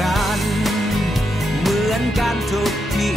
กัน เหมือนกันทุกที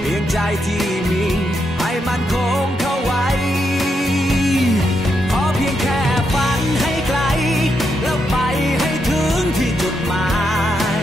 เพียงใจที่มี ให้มันคงเข้าไว้ขอเพียงแค่ฝันให้ไกล แล้วไปให้ถึงที่จุดหมาย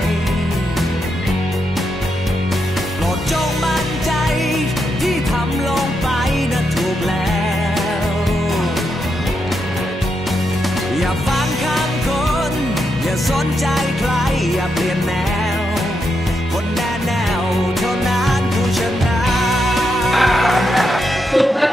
โปรดจงมั่นใจที่ทำลงไปนะถูกแล้ว อย่าฟังคำคน อย่าสนใจ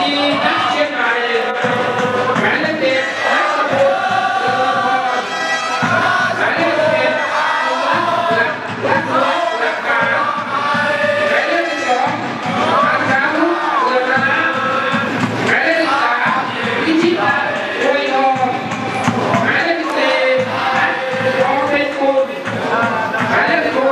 Thank you.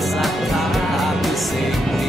sapato sem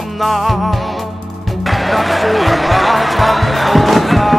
ตำนานนักสู้ราชันโอชา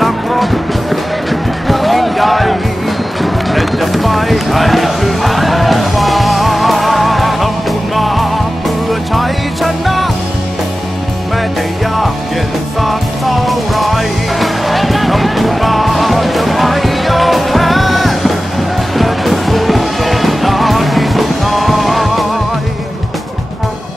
นักรบผู้ยิ่งใหญ่และจะไปไหน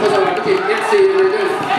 Rosa Martínez, FC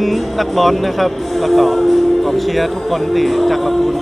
คุณนักบอลนะครับแล้วก็กองเชียร์ทุกคนที่จากลำพูน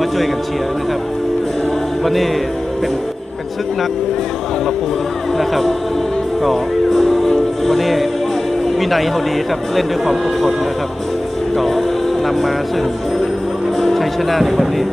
มาช่วยกันเชียร์นะครับ วันนี้เป็นเป็นซึกนักของลำพูนนะครับ ก็วันนี้วินัยเขาดีครับเล่นด้วยความอดทนนะครับ ก็นำมาซึ่งชัยชนะในวันนี้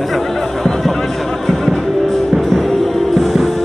นะครับขอบคุณครับ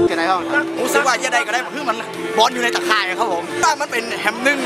เป็นไงครับรู้สึกว่าจะได้ก็ได้คือมันบอลอยู่ในตะข่ายครับผมถ้ามันเป็นแฮมหนึ่ง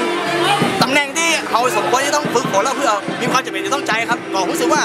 ตำแหน่งที่ เขาสมควรจะต้องฝึกฝนแล้วเพื่อมีความจำเป็นจะต้องใจครับก็รู้สึกว่า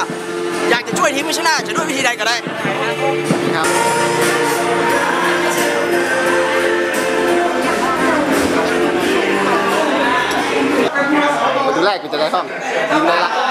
อยากจะช่วยทีมให้ชนะจะด้วยวิธีใดก็ได้ครับประตูแรกกูจะได้ห้องยิงได้ละ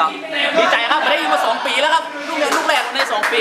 ครัดีใจครับได้ยิงมา 2 ปีแล้วครับลูกแรกลูกแรกใน 2 ปี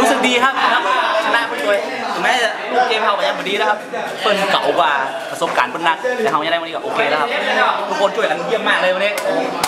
รู้สึกดีครับครัชนะไปช่วยถึงแม้ลูกเกมเขาแบบนี้มันดีแล้วครับเปิ้นเก่ากว่าประสบการณ์เปิ้นนักแต่เขายังได้วันนี้ก็โอเคแล้วครับทุกคนช่วยกันเยี่ยมมากเลยวันนี้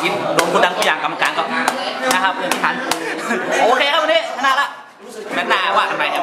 ยินโดนคนดังตัวอย่างกรรมการก็นะครับเรื่องที่ทันโอเคครับวันนี้ชนะละแมตช์นาว่ากันไปครับ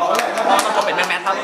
ต้องเป็นแมนตช์ครับ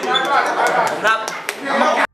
ครับ